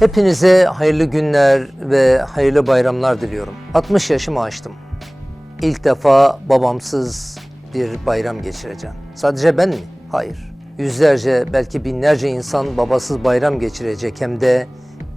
Hepinize hayırlı günler ve hayırlı bayramlar diliyorum. 60 yaşımı aştım. İlk defa babamsız bir bayram geçireceğim. Sadece ben mi? Hayır. Yüzlerce, belki binlerce insan babasız bayram geçirecek hem de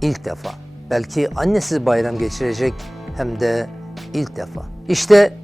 ilk defa. Belki annesiz bayram geçirecek hem de ilk defa. İşte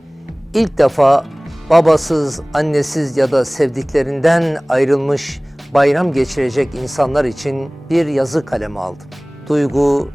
ilk defa babasız, annesiz ya da sevdiklerinden ayrılmış bayram geçirecek insanlar için bir yazı kalemi aldım. Duygu,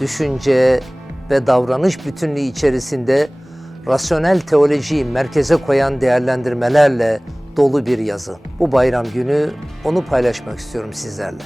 düşünce ve davranış bütünlüğü içerisinde rasyonel teolojiyi merkeze koyan değerlendirmelerle dolu bir yazı. Bu bayram günü onu paylaşmak istiyorum sizlerle.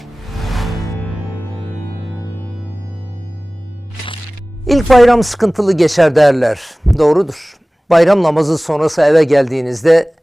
İlk bayram sıkıntılı geçer derler. Doğrudur. Bayram namazı sonrası eve geldiğinizde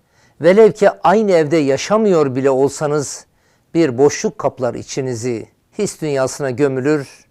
velev ki aynı evde yaşamıyor bile olsanız bir boşluk kaplar içinizi, his dünyasına gömülür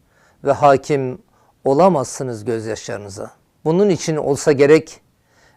ve hakim olamazsınız gözyaşlarınıza. Bunun için olsa gerek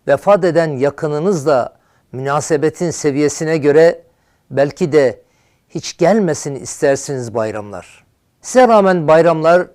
vefat eden yakınınızla münasebetin seviyesine göre belki de hiç gelmesin istersiniz bayramlar. Size rağmen bayramlar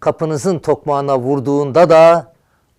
kapınızın tokmağına vurduğunda da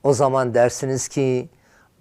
o zaman dersiniz ki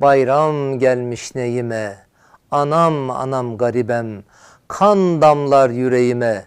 bayram gelmiş neyime, anam anam garibem, kan damlar yüreğime,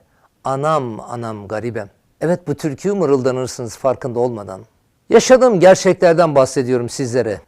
anam anam garibem. Evet bu türküyü mırıldanırsınız farkında olmadan. Yaşadığım gerçeklerden bahsediyorum sizlere.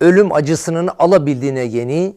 Ölüm acısının alabildiğine yeni,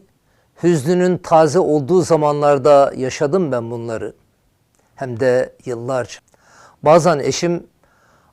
hüznünün taze olduğu zamanlarda yaşadım ben bunları. Hem de yıllarca. Bazen eşim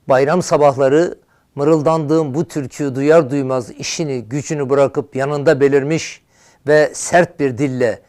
bayram sabahları mırıldandığım bu türküyü duyar duymaz işini gücünü bırakıp yanında belirmiş ve sert bir dille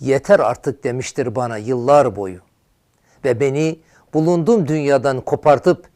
yeter artık demiştir bana yıllar boyu. Ve beni bulunduğum dünyadan kopartıp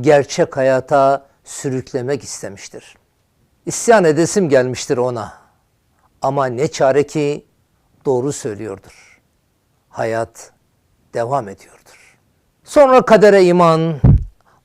gerçek hayata sürüklemek istemiştir. İsyan edesim gelmiştir ona. Ama ne çare ki doğru söylüyordur. Hayat devam ediyordur. Sonra kadere iman,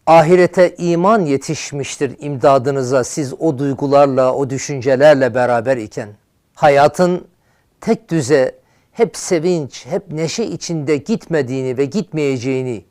ahirete iman yetişmiştir imdadınıza siz o duygularla, o düşüncelerle beraber iken. Hayatın tek düze, hep sevinç, hep neşe içinde gitmediğini ve gitmeyeceğini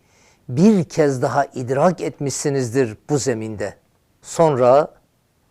bir kez daha idrak etmişsinizdir bu zeminde. Sonra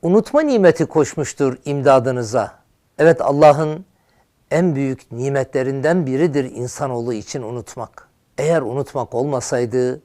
unutma nimeti koşmuştur imdadınıza. Evet Allah'ın en büyük nimetlerinden biridir insanoğlu için unutmak. Eğer unutmak olmasaydı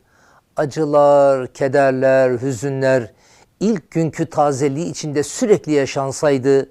acılar, kederler, hüzünler ilk günkü tazeliği içinde sürekli yaşansaydı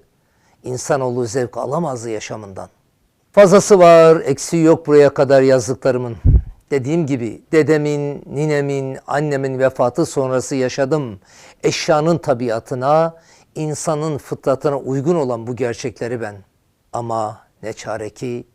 insanoğlu zevk alamazdı yaşamından. Fazlası var, eksiği yok buraya kadar yazdıklarımın. Dediğim gibi dedemin, ninemin, annemin vefatı sonrası yaşadım. Eşyanın tabiatına, insanın fıtratına uygun olan bu gerçekleri ben. Ama ne çare ki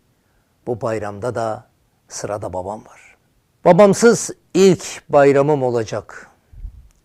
bu bayramda da sırada babam var. Babamsız ilk bayramım olacak.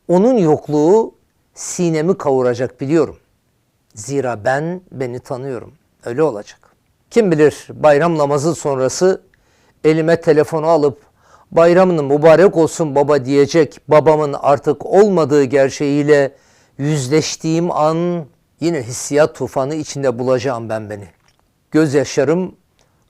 Onun yokluğu sinemi kavuracak biliyorum. Zira ben beni tanıyorum. Öyle olacak. Kim bilir bayram namazı sonrası elime telefonu alıp bayramın mübarek olsun baba diyecek babamın artık olmadığı gerçeğiyle yüzleştiğim an yine hissiyat tufanı içinde bulacağım ben beni. Gözyaşlarım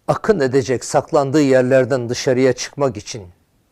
akın edecek saklandığı yerlerden dışarıya çıkmak için.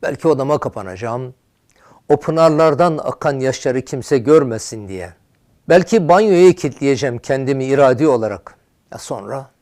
Belki odama kapanacağım. O pınarlardan akan yaşları kimse görmesin diye. Belki banyoya kilitleyeceğim kendimi iradi olarak. Ya sonra?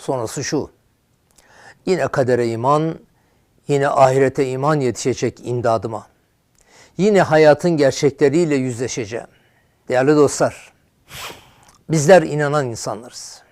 Sonrası şu. Yine kadere iman, yine ahirete iman yetişecek imdadıma. Yine hayatın gerçekleriyle yüzleşeceğim. Değerli dostlar, bizler inanan insanlarız.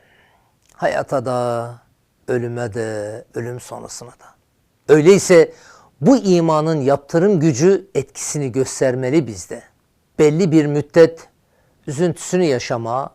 Hayata da, ölüme de, ölüm sonrasına da. Öyleyse bu imanın yaptırım gücü etkisini göstermeli bizde. Belli bir müddet üzüntüsünü yaşama,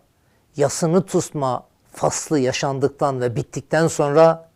yasını tutma faslı yaşandıktan ve bittikten sonra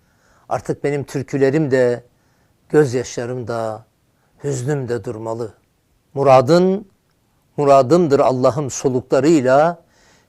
artık benim türkülerim de, gözyaşlarım da, hüznüm de durmalı. Muradın, muradımdır Allah'ın soluklarıyla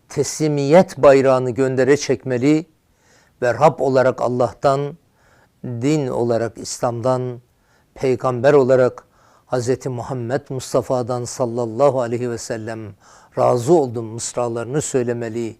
teslimiyet bayrağını göndere çekmeli ve Rab olarak Allah'tan, din olarak İslam'dan, peygamber olarak Hz. Muhammed Mustafa'dan sallallahu aleyhi ve sellem razı oldum mısralarını söylemeli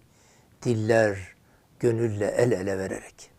diller gönülle el ele vererek.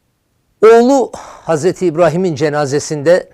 Oğlu Hz. İbrahim'in cenazesinde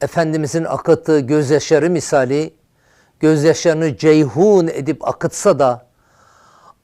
Efendimizin akıttığı gözyaşları misali gözyaşlarını ceyhun edip akıtsa da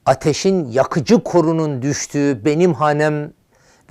ateşin yakıcı korunun düştüğü benim hanem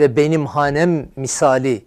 ve benim hanem misali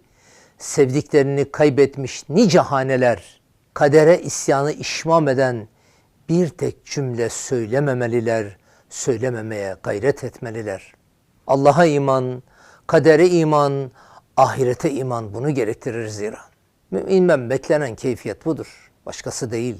sevdiklerini kaybetmiş nice haneler kadere isyanı işmam eden bir tek cümle söylememeliler, söylememeye gayret etmeliler. Allah'a iman, kadere iman, ahirete iman bunu gerektirir zira. Müminben beklenen keyfiyet budur. Başkası değil.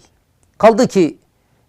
Kaldı ki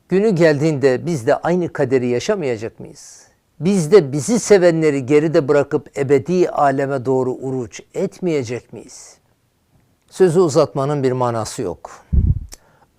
günü geldiğinde biz de aynı kaderi yaşamayacak mıyız? Biz de bizi sevenleri geride bırakıp ebedi aleme doğru uruç etmeyecek miyiz? Sözü uzatmanın bir manası yok.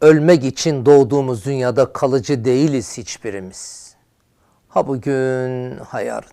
Ölmek için doğduğumuz dünyada kalıcı değiliz hiçbirimiz. Ha bugün, ha yarın.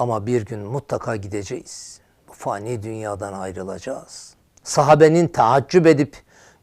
Ama bir gün mutlaka gideceğiz. Bu fani dünyadan ayrılacağız. Sahabenin taaccüp edip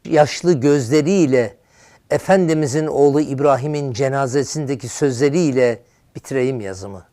yaşlı gözleriyle Efendimizin oğlu İbrahim'in cenazesindeki sözleriyle bitireyim yazımı.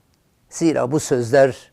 Zira bu sözler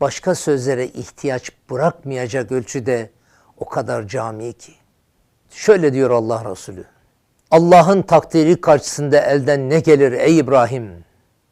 başka sözlere ihtiyaç bırakmayacak ölçüde o kadar cami ki. Şöyle diyor Allah Resulü. Allah'ın takdiri karşısında elden ne gelir ey İbrahim?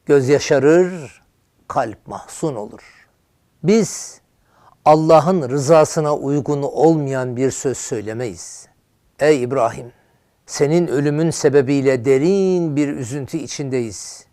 Göz yaşarır, kalp mahzun olur. Biz Allah'ın rızasına uygun olmayan bir söz söylemeyiz. Ey İbrahim, senin ölümün sebebiyle derin bir üzüntü içindeyiz.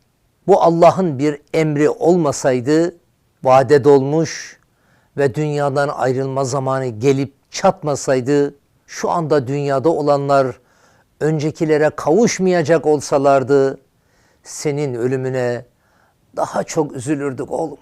Bu Allah'ın bir emri olmasaydı vade dolmuş ve dünyadan ayrılma zamanı gelip çatmasaydı şu anda dünyada olanlar öncekilere kavuşmayacak olsalardı senin ölümüne daha çok üzülürdük oğlum.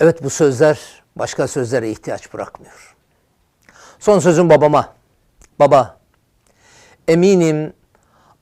Evet bu sözler başka sözlere ihtiyaç bırakmıyor. Son sözüm babama. Baba, eminim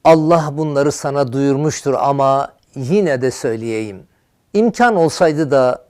Allah bunları sana duyurmuştur ama yine de söyleyeyim. İmkan olsaydı da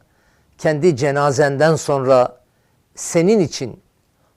kendi cenazenden sonra senin için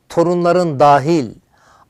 torunların dahil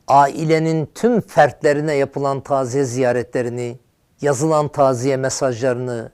ailenin tüm fertlerine yapılan taziye ziyaretlerini, yazılan taziye mesajlarını,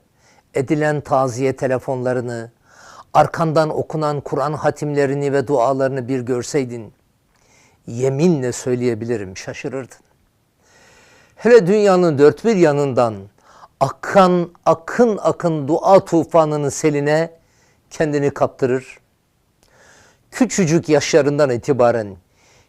edilen taziye telefonlarını, arkandan okunan Kur'an hatimlerini ve dualarını bir görseydin, yeminle söyleyebilirim şaşırırdın. Hele dünyanın dört bir yanından akan akın akın dua tufanının seline kendini kaptırır. Küçücük yaşlarından itibaren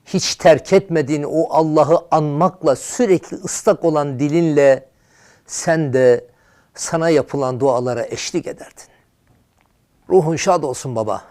hiç terk etmediğin o Allah'ı anmakla sürekli ıslak olan dilinle sen de sana yapılan dualara eşlik ederdin. Ruhun şad olsun baba.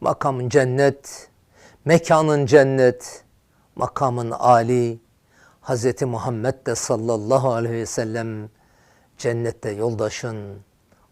Makamın cennet, mekanın cennet, makamın âli, Hz. Muhammed de sallallahu aleyhi ve sellem cennette yoldaşın,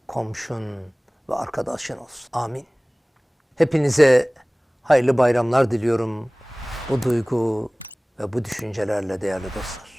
komşun ve arkadaşın olsun. Amin. Hepinize hayırlı bayramlar diliyorum. Bu duygu ve bu düşüncelerle değerli dostlar.